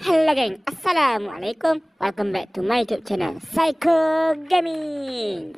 Hello gang, Assalamualaikum. Welcome back to my YouTube channel Psycho Gaming.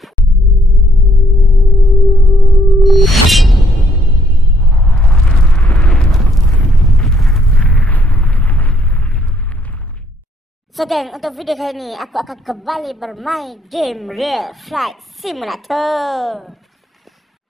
So gang, untuk video kali ini Aku akan kembali bermain game Real Flight Simulator.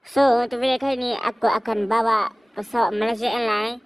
So, untuk video kali ini Aku akan bawa pesawat Malaysia Airlines.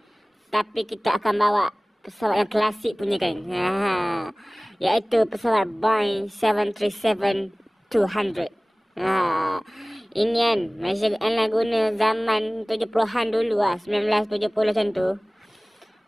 Tapi kita akan bawa pesawat yang klasik punya kan? Ha, Iaitu pesawat Boeing 737-200 ha, Ini kan Malaysia Airlines guna zaman 70-an dulu lah 1970 macam tu.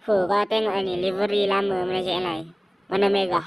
Fuh, kalau tengok ni livery lama Malaysia Airlines Warna merah.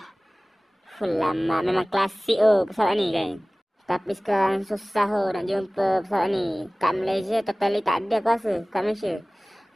Full lama. Memang klasik oh pesawat ni kan. Tapi sekarang susah oh nak jumpa pesawat ni. Kat Malaysia totally tak ada aku rasa Kat Malaysia.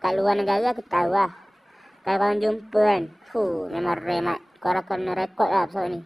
Kat luar negara aku tahu lah Kalau korang jumpa kan Fuh memang remat Korang kena rekod lah pesawat ni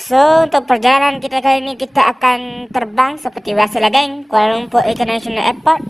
So untuk perjalanan kita kali ni Kita akan terbang seperti biasa lah geng Kuala Lumpur International Airport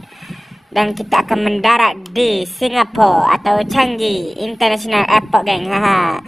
dan kita akan mendarat di Singapore atau Changi International Airport geng. Ha.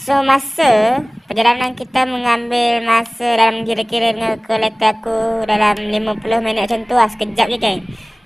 So masa perjalanan kita mengambil masa dalam kira-kira dengan kereta aku dalam 50 minit macam tu lah sekejap je geng.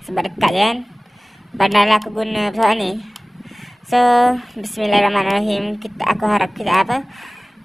Sebab dekat je kan. Padahal aku guna pesawat ni. So bismillahirrahmanirrahim. Kita aku harap kita apa?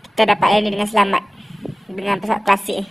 Kita dapat landing dengan selamat dengan pesawat klasik.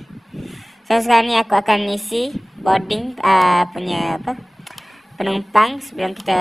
So sekarang ni aku akan isi boarding uh, punya apa? penumpang sebelum kita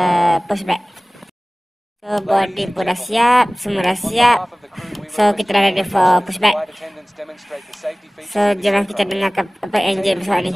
push back. So body pun dah siap, semua dah siap. So kita dah ready for push back. So jom kita dengarkan apa engine pesawat ni.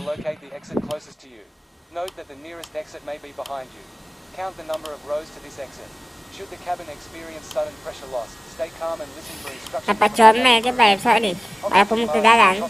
Note that the nearest exit may be behind you. Count the number of rows to this exit. Should the cabin experience sudden pressure loss, stay calm and listen for instructions. Dapat comel baik ni? Walaupun muka garang.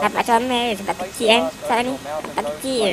Dapat comel sebab kecil kan pesawat ni. Dapat kecil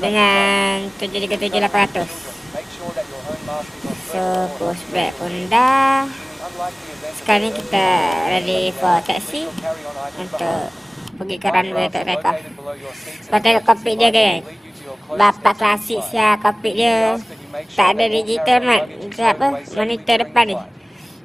dengan 737-800 so pushback pun dah sekarang ni kita ready for taxi untuk pergi ke runway untuk take off kau tengok kokpit dia kan bapak klasik siap kokpit dia. Tak ada digital mat. Apa? Monitor depan ni.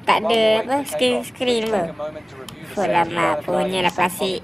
Tak ada apa? Screen screen pun full lama punya lah klasik.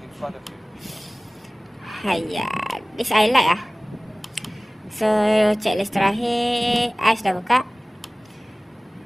Hayat, this I like ah. So checklist terakhir. Ais dah buka.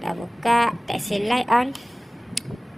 Dah buka. Taxi light on.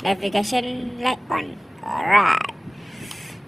Navigation light on. Alright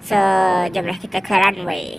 So jomlah kita ke runway.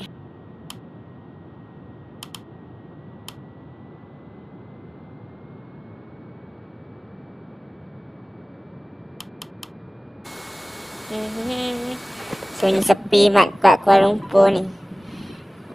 Sunyi sepi mat kat Kuala Lumpur ni.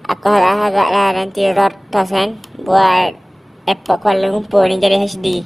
Aku harap-harap lah nanti Rortos kan buat airport Kuala Lumpur ni jadi HD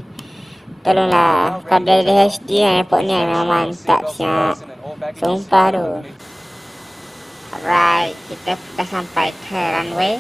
tolonglah kalau dah jadi HD kan airport ni memang mantap siap. Sumpah tu alright kita dah sampai ke runway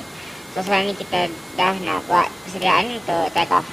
so sekarang ni kita dah nak buat persediaan untuk take off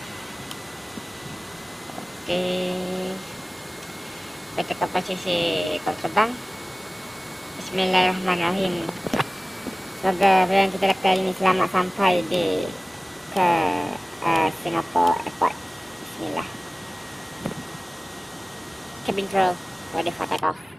ok kita tekan posisi kau terbang Bismillahirrahmanirrahim Semoga yang kita lakukan ini selamat sampai di ke uh, Singapore Airport. Bismillah. Cabin crew, ready for takeoff.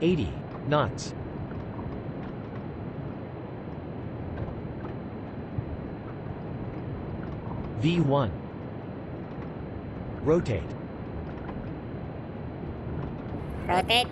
80 knots. V1 Rotate. Rotate.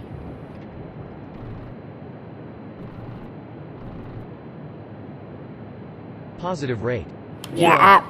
Positive rate. Yeah, up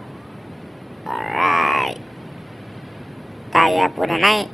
Alright Tayar pun naik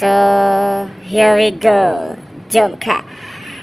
So here we go. Jom ke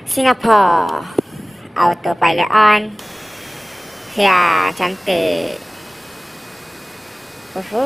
Singapore. Autopilot on. Ya cantik. Uhu.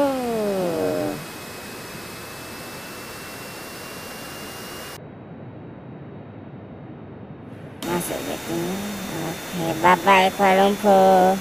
Masuk ke Okay bye bye Kuala Lumpur.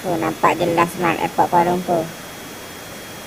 Tu nampak jelas mal airport Kuala Lumpur.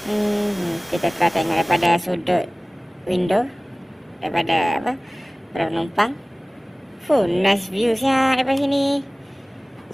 Hmm, kita telah tengok daripada sudut window. Daripada apa? Penumpang. Fuh, nice view siap daripada sini.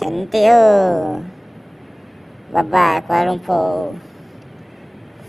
Cantik oh. Bye-bye Kuala Lumpur.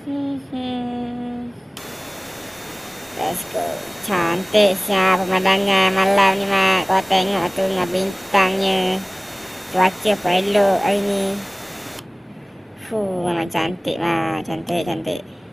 Let's go. Cantik siap pemandangan malam ni mak. Kau tengok tu dengan bintangnya. Cuaca pun hari ni. Fuh, memang cantik mak. Cantik, cantik.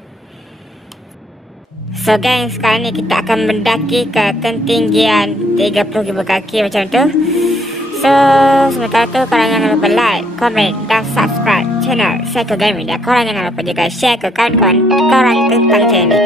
So gang, sekarang ni kita akan mendaki ke ketinggian 30,000 kaki macam tu. So, sementara tu korang jangan lupa like, komen dan subscribe channel Seiko Gaming dan korang jangan lupa juga share ke kawan-kawan korang tentang channel ni.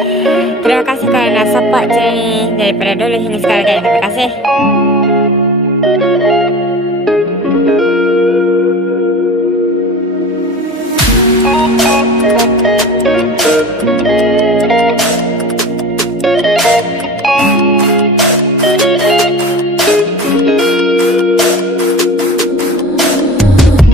Terima kasih kerana support channel ni daripada dulu hingga sekarang guys. Terima kasih. Tengok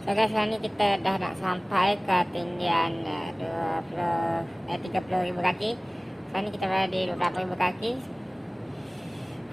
So guys, sekarang ni kita dah nak sampai ke ketinggian uh, 20 eh 30 ribu kaki. Sekarang ni kita berada di 20 ribu kaki.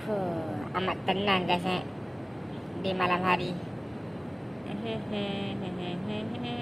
Huh, amat tenang guys eh. Di malam hari.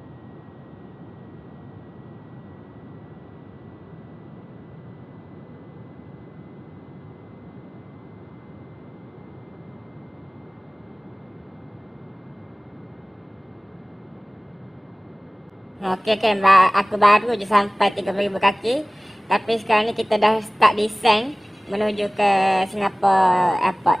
Okey kan, aku baru je sampai 30,000 kaki. Tapi sekarang ni kita dah start descend menuju ke Singapore Airport.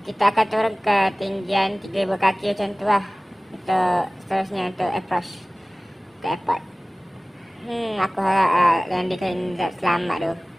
kita akan turun ke tinggian 3000 kaki macam tu lah. Untuk seterusnya untuk approach ke airport. Hmm, aku harap uh, landing ni selamat tu.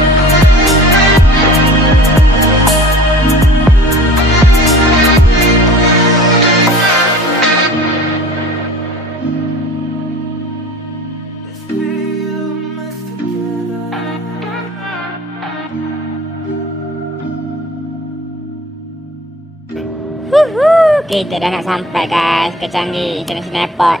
Kita dah nak sampai guys ke Changi International Airport.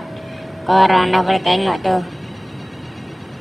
Korang dah boleh tengok tu.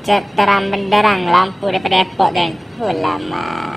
Terang benderang lampu daripada airport kan. Huh, lama.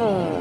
Huh.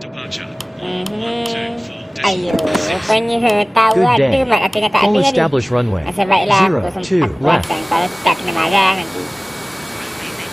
Departure. Mhm. Ayo, rupanya tahu ada mat aku kata ada ni. runway. Nasib baiklah aku sempat left. buatkan kalau tak kena marah nanti.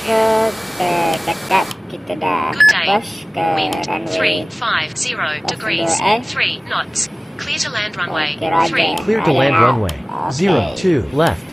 So, kita cakap kita dah Good day. approach ke Wind runway 350 degrees, eh? 3 knots. Clear to land runway Okay, roger. 3. Clear to land Alright. runway. Okay. Zero, two, left.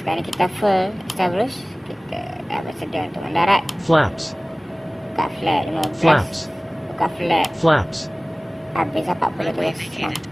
Sekarang kita full establish. Kita dah bersedia untuk mendarat. Flaps, Buka flat 15. flaps, Buka flat. flaps. Habis 40 Runway terus. vacated.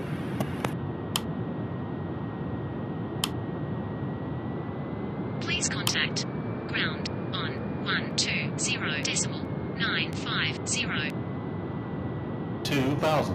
2000.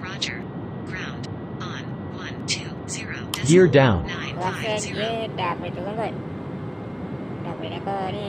Roger. Ground on 120 decimal Gear down. Rasa 950. dia dah boleh turun kot. Dah boleh dah kot ni.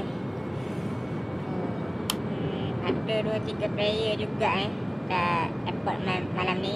Hmm, ada dua tiga player juga eh kat airport mal- malam ni.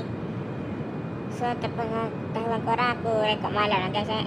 So terpengetahuan korang aku rekod malam lah guys eh.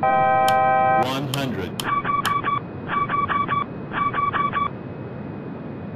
One hundred.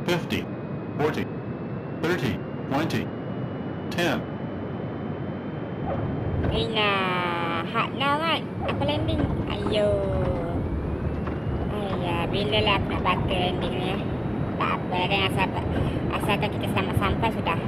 Fifty. Forty. Thirty. Twenty. Ten. Rina, hak now kan. Aku landing. Ayo. Ya, bila lah aku nak baca ending ni ya. Tak apa kan asal asalkan kita selamat sampai sudah.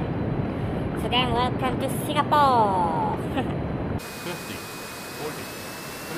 So then welcome to Singapore. 50, 40, 30,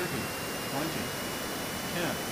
20, 10,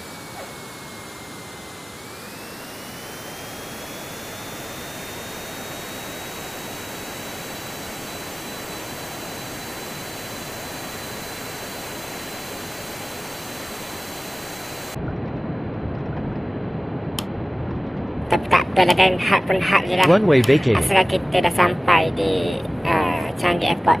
Tapi tak apa lah kan hak pun hak je lah. Runway vacated. Asalkan kita dah sampai di uh, Changi Airport.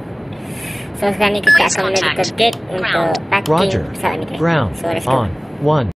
So sekarang ni kita akan menuju ke gate untuk parking Roger. pesawat ni. okay? Ground. So let's go. On. One.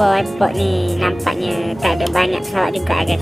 Kat Singapore airport ni nampaknya tak ada banyak pesawat juga guys.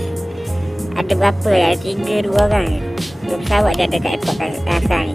Ada berapa ya? Tiga dua orang. Dua pesawat je ada kat airport sekarang ni.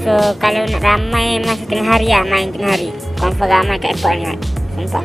So kalau nak ramai masa tengah hari lah main tengah hari. Confirm ramai kat airport ni kan. Sumpah.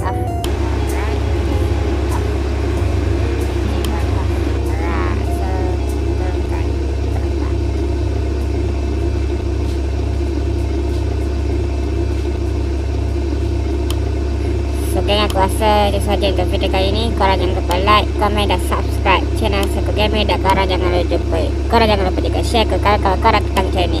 Saja untuk video kali ni Korang jangan lupa like, komen dan subscribe Channel Seko Gamer dan korang jangan lupa Korang jangan lupa juga share ke kawan-kawan korang tentang channel ni.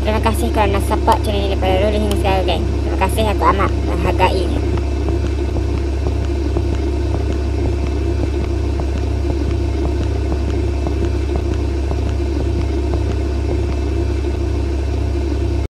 Terima kasih kerana support channel ni daripada dulu hingga sekarang Terima kasih aku amat menghargainya